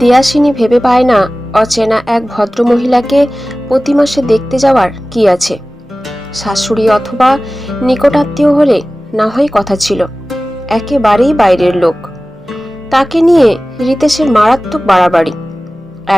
দিয়াসিনী ভেবে পায় না, অচেনা এক ভদ্রমহিলাকে প্রতি মাসে দেখতে যাওয়ার কি আছে। শাশুড়ি অথবা নিকটাত্মীয় হলে না হয় কথা ছিল, একেবারেই বাইরের লোক। তাকে নিয়ে রিতেশের মারাত্মক বাড়াবাড়ি,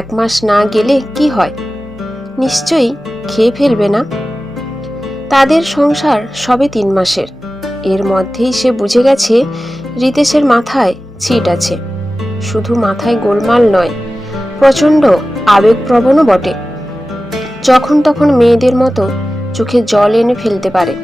এক মাস না গেলে কি হয়? নিশ্চয়ই খেয়ে ফেলবে না? তাদের সংসার সবে তিন মাসের, এর মধ্যেই সে বুঝে গেছে রিতেশের মাথায় ছিট আছে। শুধু মাথায় গোলমাল নয়, প্রচণ্ড আবেগপ্রবণও বটে। যখন তখন মেয়েদের মতো চোখে জল এনে ফেলতে পারে,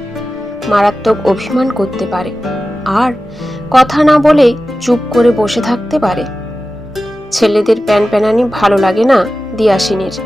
মারাত্মক অভিমান করতে পারে, আর কথা না বলে চুপ করে বসে থাকতে পারে। ছেলেদের প্যান প্যানানি ভালো লাগে না দিয়াসিনীর।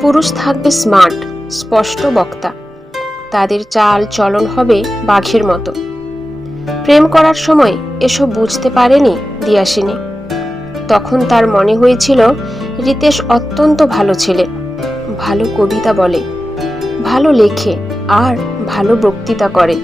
পুরুষ থাকবে স্মার্ট, স্পষ্ট বক্তা। তাদের চাল চলন হবে বাঘের মতো। প্রেম করার সময় এসব বুঝতে পারেনি দিয়াসিনী তখন তার মনে হয়েছিল, রিতেশ অত্যন্ত ভালো ছেলে, ভালো কবিতা বলে, ভালো লেখে আর ভালো বক্তৃতা করে।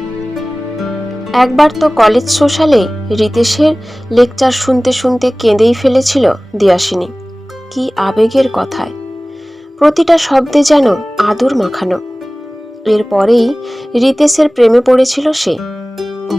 একবার তো কলেজ সোশ্যালে রিতেশের লেকচার শুনতে শুনতে কেঁদেই ফেলেছিল দিয়াসিনী কি আবেগের কথায়। প্রতিটা শব্দে যেন আদর মাখানো। এরপরেই রিতেশের প্রেমে পড়েছিল সে।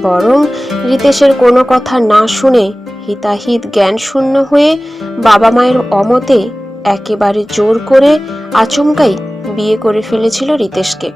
বরং রিতেশের কোনো কথা না শুনে হিতাহিত জ্ঞান শূন্য হয়ে বাবা মায়ের অমতে একেবারে জোর করে আচমকাই বিয়ে করে ফেলেছিল রিতেশকে।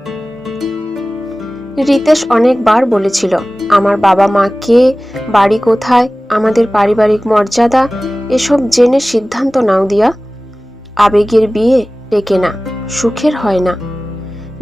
রিতেশ অনেকবার বলেছিল, আমার বাবা মা কে, বাড়ি কোথায়, আমাদের পারিবারিক মর্যাদা, এসব জেনে সিদ্ধান্ত নাও দিয়া। আবেগের বিয়ে ডেকে না, সুখের হয় না।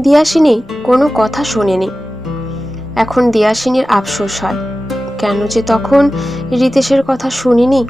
দিয়াসিনী কোনো কথা শোনেনি। এখন দিয়াসিনীর আফসোস হয়। কেন যে তখন রিতেশের কথা শুনিনি?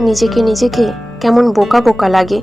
নিজেকে নিজেকে কেমন বোকা বোকা লাগে।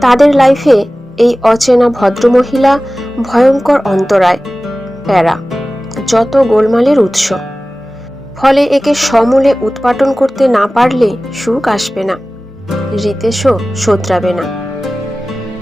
তাদের লাইফে এই অচেনা ভদ্রমহিলা ভয়ঙ্কর অন্তরায়, প্যারা, যত গোলমালের উৎস। ফলে একে সমূলে উৎপাটন করতে না পারলে সুখ আসবে না। রিতেশও শোধরাবে না।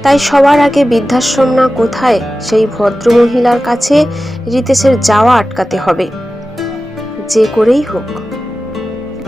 তাই সবার আগে বৃদ্ধাশ্রম না কোথায় সেই ভদ্রমহিলার কাছে রিতেশের যাওয়া আটকাতে হবে। যে করেই হোক।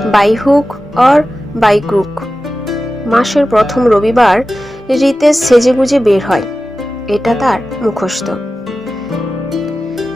By hook or by crook. মাসের প্রথম রবিবার রিতেশ সেজেগুজে বের হয়। এটা তার মুখস্থ।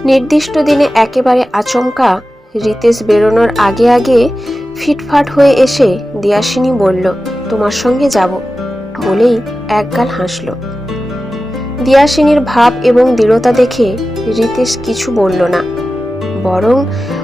নির্দিষ্ট দিনে একেবারে আচমকা রিতেশ বেরোনোর আগে আগে ফিটফাট হয়ে এসে দিয়াসিনী বলল, তোমার সঙ্গে যাব। বলেই একগাল হাসল। দিয়াসিনীর ভাব এবং দৃঢ়তা দেখে রিতেশ কিছু বলল না, বরং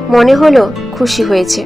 মনে হলো খুশি হয়েছে।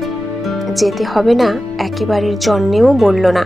যেতে হবে না, একেবারের জন্যেও বলল না।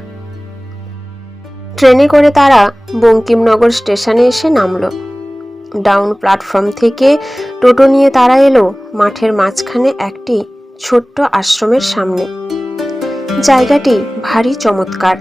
ট্রেনে করে তারা বঙ্কিমনগর স্টেশনে এসে নামলো। ডাউন প্ল্যাটফর্ম থেকে টোটো নিয়ে তারা এলো মাঠের মাঝখানে একটি ছোট্ট আশ্রমের সামনে। জায়গাটি ভারী চমৎকার।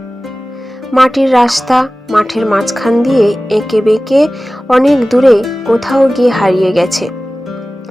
মাটির রাস্তা, মাঠের মাঝখান দিয়ে এঁকে বেঁকে অনেক দূরে কোথাও গিয়ে হারিয়ে গেছে।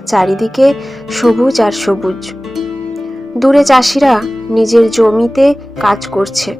চারিদিকে সবুজ আর সবুজ। দূরে চাষিরা নিজের জমিতে কাজ করছে।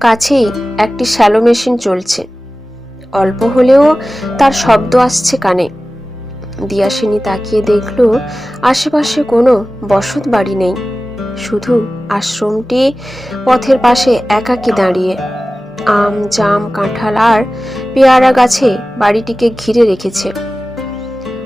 কাছেই একটি শ্যালো মেশিন চলছে। অল্প হলেও তার শব্দ আসছে কানে। দিয়াসিনী তাকিয়ে দেখল, আশেপাশে কোনো বসত বাড়ি নেই। শুধু আশ্রমটি পথের পাশে একাকী দাঁড়িয়ে। আম, জাম, কাঁঠাল আর পেয়ারা গাছে বাড়িটিকে ঘিরে রেখেছে।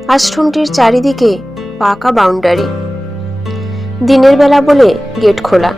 আশ্রমটির চারিদিকে পাকা বাউন্ডারি। দিনের বেলা বলে গেট খোলা।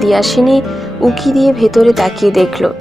দিয়াসিনী উকি দিয়ে ভেতরে তাকিয়ে দেখল,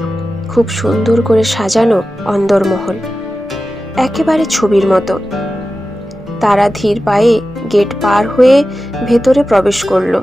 খুব সুন্দর করে সাজানো অন্দরমহল। একেবারে ছবির মতো। তারা ধীর পায়ে গেট পার হয়ে ভেতরে প্রবেশ করল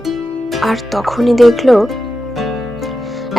আর তখনই দেখল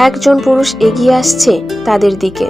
একজন পুরুষ এগিয়ে আসছে তাদের দিকে।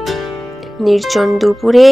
নির্জন দুপুরে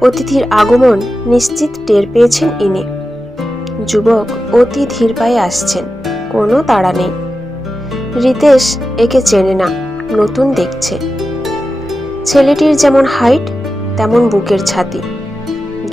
অতিথির আগমন নিশ্চিত টের পেয়েছেন ইনি। যুবক অতি ধীর পায়ে আসছেন, কোনো তাড়া নেই। রিতেশ একে চেনে না, নতুন দেখছে। ছেলেটির যেমন হাইট, তেমন বুকের ছাতি।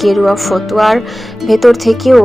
গেরুয়া ফতুয়ার ভেতর থেকেও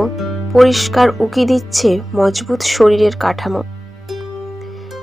পরিষ্কার উকি দিচ্ছে মজবুত শরীরের কাঠামো।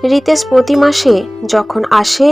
রিতেশ প্রতি মাসে যখন আসে,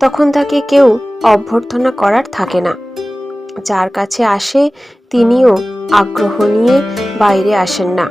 তখন তাকে কেউ অভ্যর্থনা করার থাকে না। যার কাছে আসে, তিনিও আগ্রহ নিয়ে বাইরে আসেন না।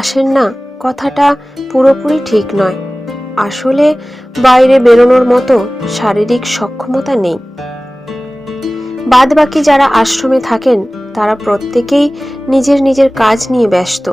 আসেন না, কথাটা পুরোপুরি ঠিক নয়। আসলে বাইরে বেরোনোর মতো শারীরিক সক্ষমতা নেই। বাদ বাকি যারা আশ্রমে থাকেন, তারা প্রত্যেকেই নিজের নিজের কাজ নিয়ে ব্যস্ত।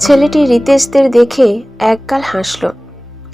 ছেলেটি রিতেশদের দেখে একগাল হাসল।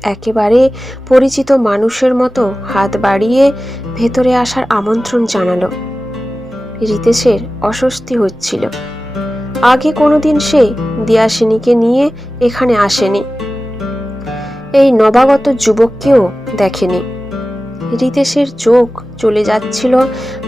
একেবারে পরিচিত মানুষের মতো হাত বাড়িয়ে ভেতরে আসার আমন্ত্রণ জানালো। রিতেশের অস্বস্তি হচ্ছিল। আগে কোনোদিন সে দিয়াসিনীকে নিয়ে এখানে আসেনি। এই নবাগত যুবককেও দেখেনি। রিতেশের চোখ চলে যাচ্ছিল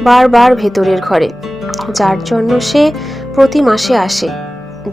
বারবার ভেতরের ঘরে। যার জন্য সে প্রতি মাসে আসে,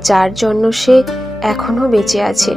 যার জন্য সে এখনও বেঁচে আছে।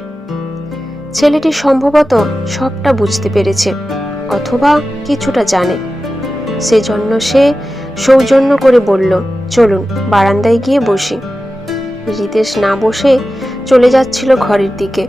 ছেলেটি সম্ভবত সবটা বুঝতে পেরেছে, অথবা কিছুটা জানে। সেজন্য সে সৌজন্য করে বলল, চলুন, বারান্দায় গিয়ে বসি। রিতেশ না বসে চলে যাচ্ছিল ঘরের দিকে।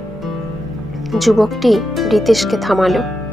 যুবকটি রিতেশকে থামালো।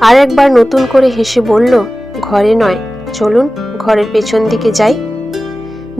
আর একবার নতুন করে হেসে বলল, ঘরে নয়, চলুন ঘরের পেছন দিকে যাই।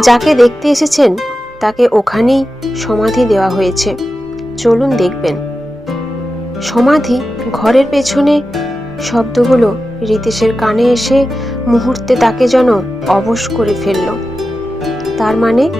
যাকে দেখতে এসেছেন, তাকে ওখানেই সমাধি দেওয়া হয়েছে। চলুন দেখবেন। সমাধি ঘরের পেছনে শব্দগুলো রিতেশের কানে এসে মুহূর্তে তাকে যেন অবশ করে ফেলল। তার মানে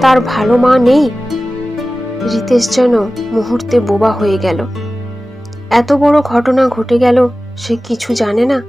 তার ভালো মা নেই? রিতেশ যেন মুহূর্তে বোবা হয়ে গেল। এত বড় ঘটনা ঘটে গেল, সে কিছু জানে না।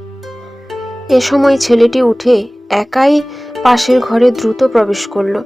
এ সময় ছেলেটি উঠে একাই পাশের ঘরে দ্রুত প্রবেশ করল।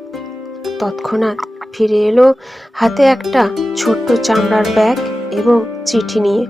তৎক্ষণাৎ ফিরে এলো হাতে একটা ছোট্ট চামড়ার ব্যাগ এবং চিঠি নিয়ে।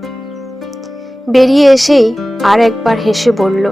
বেরিয়ে এসেই আর একবার হেসে বলল,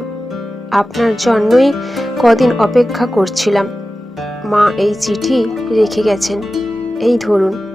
আপনার জন্যই কদিন অপেক্ষা করছিলাম। মা এই চিঠি রেখে গেছেন। এই ধরুন।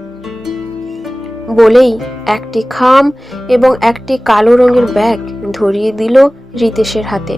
বলেই একটি খাম এবং একটি কালো রঙের ব্যাগ ধরিয়ে দিল রিতেশের হাতে।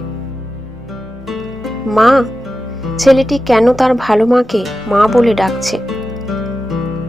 মা, ছেলেটি কেন তার ভালো মাকে মা বলে ডাকছে?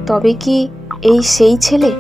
তবে কি এই সেই ছেলে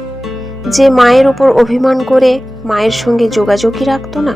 যে মায়ের ওপর অভিমান করে মায়ের সঙ্গে যোগাযোগই রাখতো না?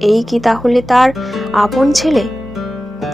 এই কি তাহলে তার আপন ছেলে,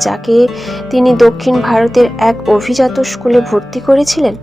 যাকে তিনি দক্ষিণ ভারতের এক অভিজাত স্কুলে ভর্তি করেছিলেন?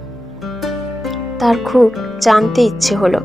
তার খুব জানতে ইচ্ছে হলো।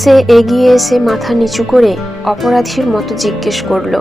সে এগিয়ে এসে মাথা নিচু করে অপরাধীর মতো জিজ্ঞেস করল,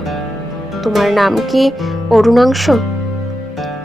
তোমার নাম কি, অরুণাংশ?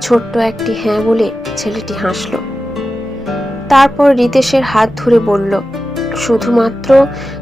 ছোট্ট একটি হ্যাঁ বলে ছেলেটি হাসল। তারপর রিতেশের হাত ধরে বলল, শুধুমাত্র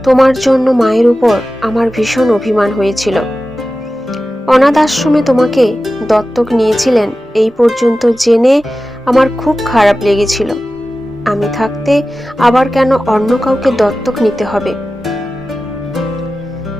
তোমার জন্য মায়ের উপর আমার ভীষণ অভিমান হয়েছিল। অনাথ আশ্রমে তোমাকে দত্তক নিয়েছিলেন, এই পর্যন্ত জেনে আমার খুব খারাপ লেগেছিল। আমি থাকতে আবার কেন অন্য কাউকে দত্তক নিতে হবে?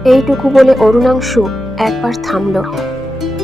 এইটুকু বলে অরুণাংশু একবার থামল।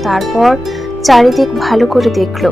তারপর চারিদিক ভালো করে দেখল।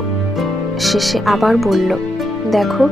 শেষে আবার বলল, দেখো,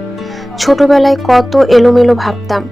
ছোটবেলায় কত এলোমেলো ভাবতাম।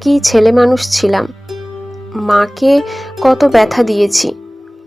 কি ছেলে মানুষ ছিলাম। মাকে কত ব্যথা দিয়েছি,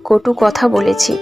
কটু কথা বলেছি।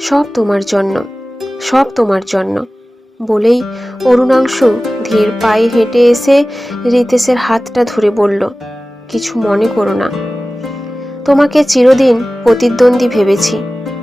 সব তোমার জন্য। সব তোমার জন্য। বলেই অরুণাংশু ধীর পায়ে হেঁটে এসে রিতেশের হাতটা ধরে বলল, কিছু মনে করো না। তোমাকে চিরদিন প্রতিদ্বন্দ্বী ভেবেছি,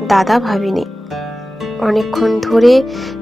দাদা ভাবিনি। অনেকক্ষণ ধরে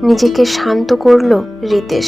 নিজেকে শান্ত করল রিতেশ।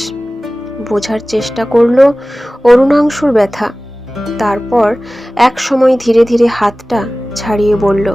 বোঝার চেষ্টা করল অরুণাংশুর ব্যথা। তারপর এক সময় ধীরে ধীরে হাতটা ছাড়িয়ে বলল,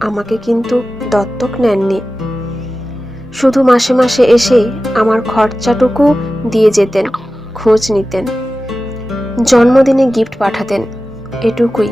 আমাকে কিন্তু দত্তক নেননি। শুধু মাসে মাসে এসে আমার খরচাটুকু দিয়ে যেতেন, খোঁজ নিতেন। জন্মদিনে গিফট পাঠাতেন, এটুকুই।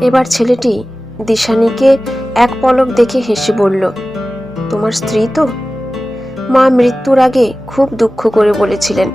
এবার ছেলেটি দিশানিকে এক পলক দেখে হেসে বলল, তোমার স্ত্রী তো? মা মৃত্যুর আগে খুব দুঃখ করে বলেছিলেন।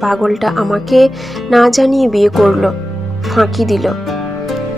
পাগলটা আমাকে না জানিয়ে বিয়ে করল, ফাঁকি দিল।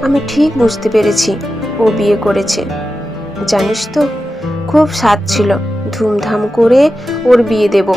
আমি ঠিক বুঝতে পেরেছি ও বিয়ে করেছে। জানিস তো খুব স্বাদ ছিল। ধুমধাম করে ওর বিয়ে দেব।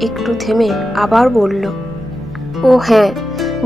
একটু থেমে আবার বলল, ও হ্যাঁ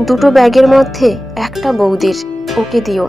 দুটো ব্যাগের মধ্যে একটা বৌদির, ওকে দিও।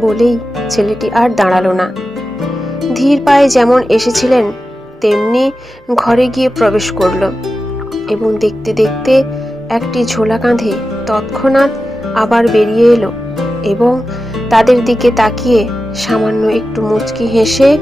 বলেই ছেলেটি আর দাঁড়াল না। ধীর পায়ে যেমন এসেছিলেন, তেমনি ঘরে গিয়ে প্রবেশ করল এবং দেখতে দেখতে একটি ঝোলা কাঁধে তৎক্ষণাৎ আবার বেরিয়ে এলো এবং তাদের দিকে তাকিয়ে সামান্য একটু মুচকি হেসে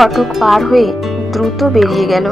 ফটক পার হয়ে দ্রুত বেরিয়ে গেল।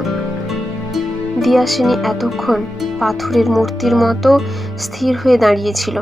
দিয়াসিনী এতক্ষণ পাথরের মূর্তির মতো স্থির হয়ে দাঁড়িয়েছিল।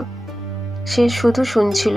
সে শুধু শুনছিল,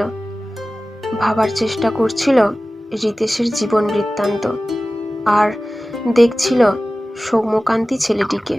ভাবার চেষ্টা করছিল রিতেশের জীবন বৃত্তান্ত, আর দেখছিল সৌম্যকান্তি ছেলেটিকে।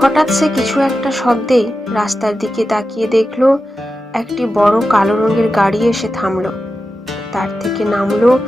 হঠাৎ সে কিছু একটা শব্দে রাস্তার দিকে তাকিয়ে দেখল, একটি বড় কালো রঙের গাড়ি এসে থামলো। তার থেকে নামলো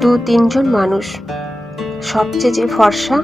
দু তিনজন মানুষ। সবচেয়ে যে ফর্সা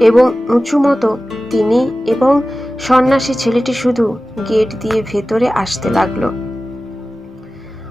এবং উঁচু মতো তিনি এবং সন্ন্যাসী ছেলেটি শুধু গেট দিয়ে ভেতরে আসতে লাগল।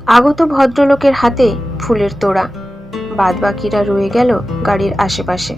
আগত ভদ্রলোকের হাতে ফুলের তোড়া। বাদবাকিরা রয়ে গেল গাড়ির আশেপাশে।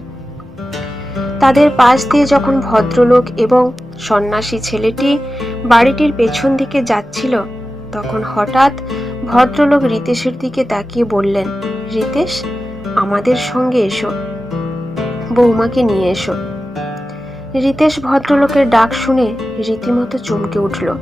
তাদের পাশ দিয়ে যখন ভদ্রলোক এবং সন্ন্যাসী ছেলেটি বাড়িটির পেছন দিকে যাচ্ছিল, তখন হঠাৎ ভদ্রলোক রিতেশের দিকে তাকিয়ে বললেন, রিতেশ আমাদের সঙ্গে এসো। বৌমাকে নিয়ে এসো। রিতেশ ভদ্রলোকের ডাক শুনে রীতিমতো চমকে উঠল।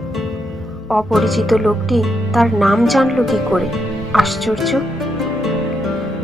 অপরিচিত লোকটি তার নাম জানলো কি করে? আশ্চর্য।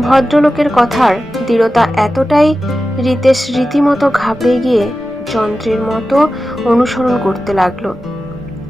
ভদ্রলোকের কথার দৃঢ়তা এতটাই রিতেশ রীতিমতো ঘাবড়ে গিয়ে যন্ত্রের মতো অনুসরণ করতে লাগল।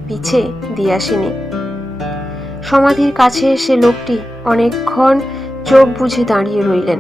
পিছে দিয়াসিনী সমাধির কাছে এসে লোকটি অনেকক্ষণ চোখ বুঝে দাঁড়িয়ে রইলেন।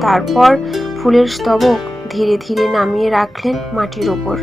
তারপর ফুলের স্তবক ধীরে ধীরে নামিয়ে রাখলেন মাটির ওপর।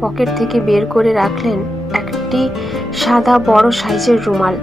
পকেট থেকে বের করে রাখলেন একটি সাদা বড় সাইজের রুমাল।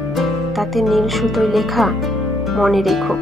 তাতে নীল সুতোয় লেখা, মনে রেখো।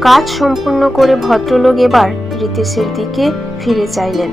কাজ সম্পূর্ণ করে ভদ্রলোক এবার রিতেশের দিকে ফিরে চাইলেন।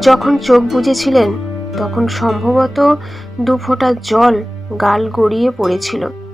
যখন চোখ বুজেছিলেন, তখন সম্ভবত দু ফোঁটা জল গাল গড়িয়ে পড়েছিল।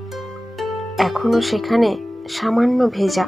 এখনও সেখানে সামান্য ভেজা।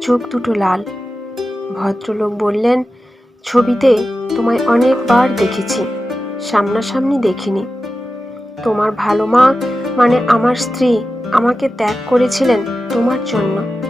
চোখ দুটো লাল। ভদ্রলোক বললেন, ছবিতে তোমায় অনেকবার দেখেছি। সামনাসামনি দেখিনি। তোমার ভালো মা মানে আমার স্ত্রী আমাকে ত্যাগ করেছিলেন তোমার জন্য।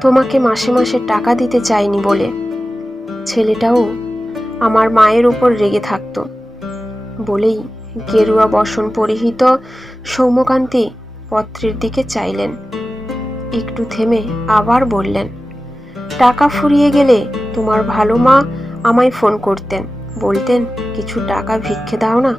তোমাকে মাসে মাসে টাকা দিতে চাইনি বলে। ছেলেটাও আমার মায়ের উপর রেগে থাকতো। বলেই গেরুয়া বসন পরিহিত সৌম্যকান্তি পত্রের দিকে চাইলেন। একটু থেমে আবার বললেন, টাকা ফুরিয়ে গেলে তোমার ভালো মা আমায় ফোন করতেন। বলতেন, কিছু টাকা ভিক্ষে দাও না।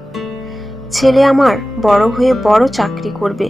ছেলে আমার বড় হয়ে বড় চাকরি করবে।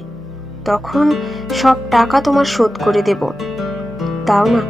তখন সব টাকা তোমার শোধ করে দেব। দাও না।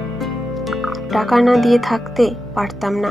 টাকা না দিয়ে থাকতে পারতাম না।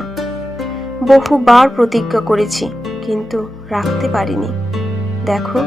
বহুবার প্রতিজ্ঞা করেছি। কিন্তু রাখতে পারিনি। দেখো,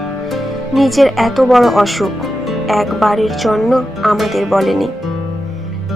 নিজের এত বড় অসুখ একবারের জন্য আমাদের বলেনি।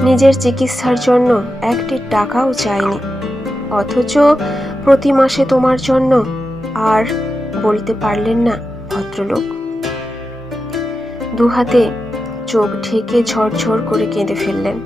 নিজের চিকিৎসার জন্য একটি টাকাও চাইনি। অথচ প্রতি মাসে তোমার জন্য আর বলতে পারলেন না ভদ্রলোক। দুহাতে চোখ ঢেকে ঝরঝর করে কেঁদে ফেললেন।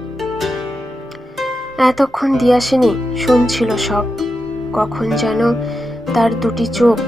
এতক্ষণ দিয়াসিনী শুনছিল সব। কখন যেন তার দুটি চোখ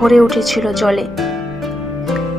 ভরে উঠেছিল জলে।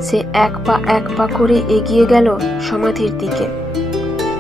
সে এক পা এক পা করে এগিয়ে গেল সমাধির দিকে।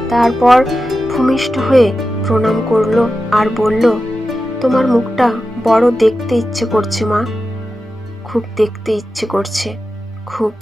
তারপর ভূমিষ্ঠ হয়ে প্রণাম করল আর বলল, তোমার মুখটা বড় দেখতে ইচ্ছে করছে মা। খুব দেখতে ইচ্ছে করছে। খুব।